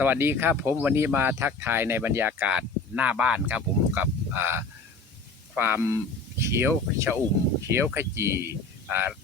สวัสดีครับผมวันนี้มาทักทายในบรรยากาศหน้าบ้านครับผมกับความเขียวชอุ่มเขียวขจี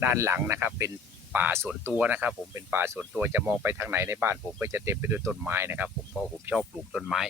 ด้านหลังนะครับ เป็นป่าส่วนตัวนะครับ ผมเป็นป่าส่วนตัวจะมองไปทางไหนในบ้านผมก็จะเต็มไปด้วยต้นไม้นะครับ ผมเพราะผมชอบปลูกต้นไม้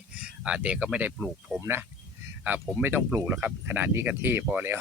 อ่าแต่ก็ไม่ได้ปลูกผมนะผมไม่ต้องปลูกแล้วครับ ขนาดนี้ก็เท่พอแล้ว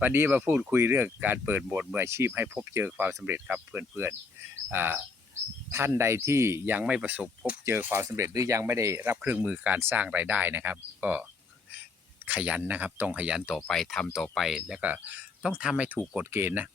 วันนี้มาพูดคุยเรื่องการเปิดโหมดมืออาชีพให้พบเจอความสำเร็จครับเพื่อนๆอ่า ท่านใดที่ยังไม่ประสบพบเจอความสำเร็จหรือยังไม่ได้รับเครื่องมือการสร้างรายได้นะครับ ก็ขยันนะครับ ต้องขยันต่อไปทำต่อไป แล้วก็ต้องทำให้ถูกกฎเกณฑ์นะ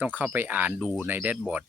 ต้องเข้าไปอ่านดูในเดชบอร์ด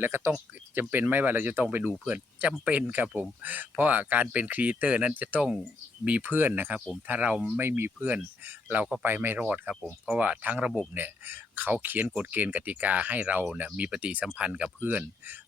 แล้วก็ต้องจำเป็นไหมว่าเราจะต้องไปดูเพื่อนจำเป็นครับผม เพราะาการเป็นครีเอเตอร์นั้นจะต้องมีเพื่อนนะครับผมถ้าเราไม่มีเพื่อน เราก็ไปไม่รอดครับผม เพราะว่าทั้งระบบเนี่ยเขาเขียนกฎเกณฑ์กติกาให้เราเนี่ยมีปฏิสัมพันธ์กับเพื่อน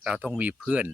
เราต้องมีเพื่อน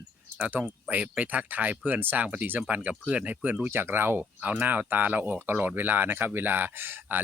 เราต้องไปไปทักทายเพื่อนสร้างปฏิสัมพันธ์กับเพื่อนให้เพื่อนรู้จักเรา เอาหน้าตาเราออกตลอดเวลานะครับ เวลา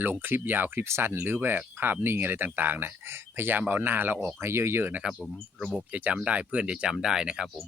ลงคลิปยาวคลิปสั้น หรือว่าภาพนิ่งอะไรต่างๆนะพยายามเอาหน้าเราออกให้เยอะๆนะครับ ผมระบบจะจำได้เพื่อนจะจำได้นะครับ ผม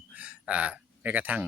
แม้กระทั่ง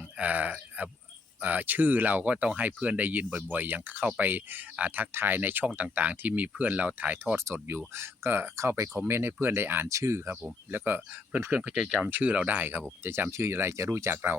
ชื่อเราก็ต้องให้เพื่อนได้ยินบ่อยๆ อย่างเข้าไปทักทายในช่องต่างๆ ที่มีเพื่อนเราถ่ายทอดสดอยู่ ก็เข้าไปคอมเมนต์ให้เพื่อนได้อ่านชื่อครับผมแล้วก็เพื่อนๆก็จะจำชื่อเราได้ครับผมจะจำชื่ออะไรจะรู้จักเรา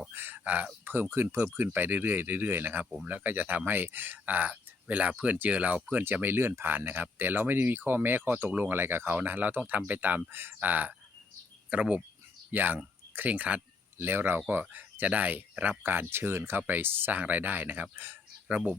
เพิ่มขึ้นเพิ่มขึ้นไปเรื่อยๆเรื่อยๆนะครับผมแล้วก็จะทำให้อ่าเวลาเพื่อนเจอเราเพื่อนจะไม่เลื่อนผ่านนะครับ แต่เราไม่ได้มีข้อแม้ข้อตกลงอะไรกับเขานะเราต้องทำไปตามระบบอย่างเคร่งครัด แล้วเราก็จะได้รับการเชิญเข้าไปสร้างรายได้นะครับ ระบบ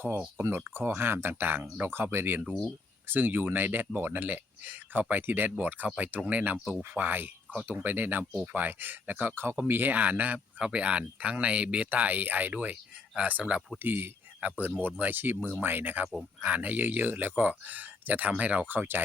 ข้อกำหนดข้อห้ามต่างๆ เราเข้าไปเรียนรู้ ซึ่งอยู่ในแดชบอร์ดนั่นแหละ เข้าไปที่แดชบอร์ดเข้าไปตรงแนะนำโปรไฟล์เขาตรงไปแนะนำโปรไฟล์ แล้วก็เขาก็มีให้อ่านนะครับ เข้าไปอ่านทั้งในเบต้า AI ด้วยอ่าสำหรับผู้ที่เปิดโหมดมืออาชีพมือใหม่นะครับผมอ่านให้เยอะๆ แล้วก็จะทำให้เราเข้าใจ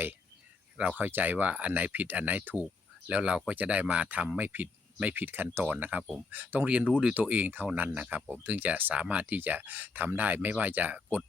เราเข้าใจว่าอันไหนผิดอันไหนถูก แล้วเราก็จะได้มาทำไม่ผิด ไม่ผิดขั้นตอนนะครับผมต้องเรียนรู้ด้วยตัวเองเท่านั้นนะครับผมถึงจะสามารถที่จะทำได้ไม่ว่าจะกด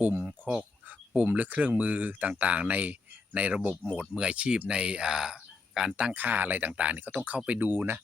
ปุ่มข้อปุ่มหรือเครื่องมือต่างๆ ในในระบบโหมดมืออาชีพในอ่า การตั้งค่าอะไรต่างๆนี่ก็ต้องเข้าไปดูนะ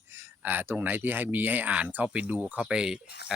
ตรงไหนที่ให้มีให้อ่านเข้าไปดูเข้าไป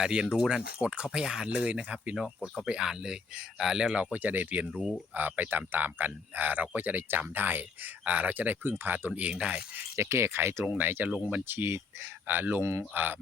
เรียนรู้นั้นกดเข้าไปอ่านเลยนะครับพี่น้องกดเข้าไปอ่านเลย แล้วเราก็จะได้เรียนรู้ไปตามๆกัน เราก็จะได้จำได้ เราจะได้พึ่งพาตนเองได้ จะแก้ไขตรงไหนจะลงบัญชีลง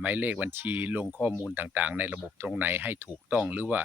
หมายเลขบัญชีลงข้อมูลต่างๆ ในระบบตรงไหนให้ถูกต้องหรือว่า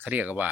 เขาเรียกว่า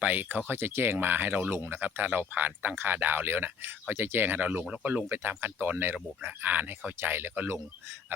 ไปเขาเขาจะแจ้งมาให้เราลงนะครับ ถ้าเราผ่านตั้งค่าดาวแล้วนะเขาจะแจ้งให้เราลง แล้วก็ลงไปตามขั้นตอนในระบบนะอ่านให้เข้าใจแล้วก็ลง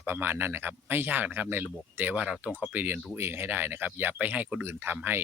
ประมาณนั้นนะครับ ไม่ยากนะครับในระบบแต่ว่าเราต้องเข้าไปเรียนรู้เองให้ได้นะครับ อย่าไปให้คนอื่นทำให้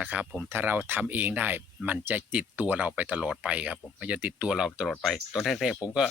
นะครับ ผมถ้าเราทำเองได้ มันจะติดตัวเราไปตลอดไปครับผมมันจะติดตัวเราตลอดไป ตอนแรกๆผมก็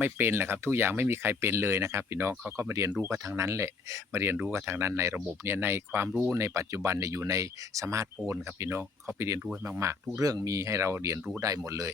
ไม่เป็นแหละครับ ทุกอย่างไม่มีใครเป็นเลยนะครับพี่น้องเขาก็มาเรียนรู้กันทางนั้นแหละมาเรียนรู้กันทางนั้นในระบบเนี่ยในความรู้ในปัจจุบันเนี่ยอยู่ในสมาร์ทโฟนครับพี่น้องเขาไปเรียนรู้ให้มากๆ ทุกเรื่องมีให้เราเรียนรู้ได้หมดเลย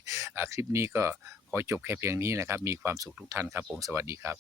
คลิปนี้ก็ขอจบแค่เพียงนี้นะครับ มีความสุขทุกท่านครับผมสวัสดีครับ